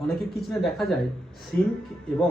অনেকের কিচেনে দেখা যায়? সিঙ্ক এবং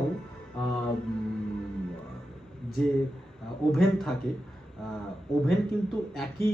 যে ওভেন থাকে ওভেন কিন্তু একই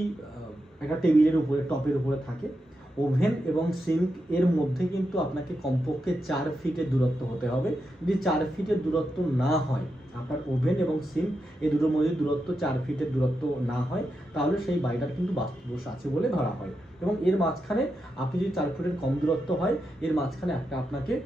একটা টেবিলের উপরে, টপের উপরে থাকে। ওভেন এবং সিঙ্ক এর মধ্যে কিন্তু আপনাকে কমপক্ষে চার ফিটের দূরত্ব হতে হবে। যদি চার ফিটের দূরত্ব না হয়, আপনার ওভেন এবং সিঙ্ক এই দুটোর মধ্যে দূরত্ব চার ফিটের দূরত্ব না হয়, তাহলে সেই বাড়িটার কিন্তু বাস্তুদোষ আছে বলে ধরা হয়। এবং এর মাঝখানে আপনি যদি চার ফুটের কম দূরত্ব হয়, এর মাঝখানে একটা আপনাকে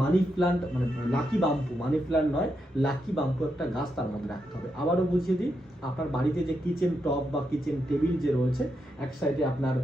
মানি প্লান্ট মানে লাকি বাম্পু মানি প্লান্ট নয় লাকি বাম্পু একটা গাছ তার মধ্যে রাখতে হবে। আবারও বুঝিয়ে দিই, আপনার বাড়িতে যে কিচেন টপ বা কিচেন টেবিল যে রয়েছে, এক সাইডে আপনার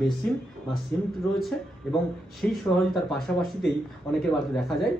বেসিন বা সিঙ্ক রয়েছে এবং সেই সহযোগিতার পাশাপাশিতেই অনেকের বাড়িতে দেখা যায়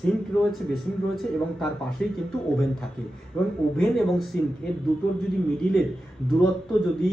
সিঙ্ক রয়েছে বেসিন রয়েছে এবং তার পাশেই কিন্তু ওভেন থাকে। এবং ওভেন এবং সিঙ্ক এর দুটোর যদি মিডিলের দূরত্ব যদি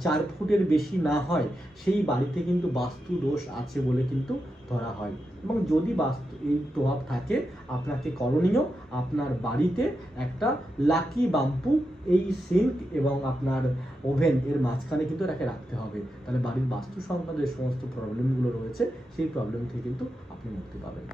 চার ফুটের বেশি না হয়, সেই বাড়িতে কিন্তু বাস্তু দোষ আছে বলে কিন্তু ধরা হয়। এবং যদি বাস্তু, এই প্রভাব থাকে, আপনাকে করণীয়, আপনার বাড়িতে একটা লাকি বাম্পু, এই সিঙ্ক এবং আপনার ওভেন, এর মাঝখানে কিন্তু এটাকে রাখতে হবে। তাহলে বাড়ির বাস্তু সংক্রান্ত যে সমস্ত প্রবলেমগুলো রয়েছে, সেই প্রবলেম থেকে কিন্তু আপনি মুক্তি পাবেন।